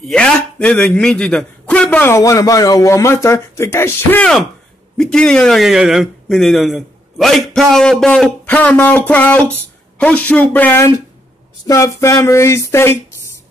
Yeah, they think me to the quit by I want to buy a war master to catch him. Beginning of the Lake Powerball, Paramount Crowds, Horseshoe Brand, Stuff Family States,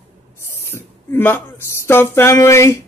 Stuff Family,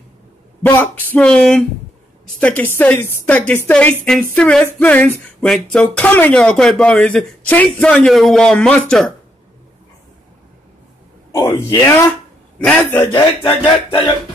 Box Room, Stucky States, Stucky States, and Serious Friends went to coming your great boys, chase on your war monster. Oh yeah? Let's get to get to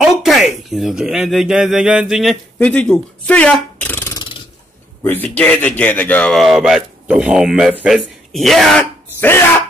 Okay. See ya. We're together, together, go, oh, but the home Memphis. Yeah, see ya.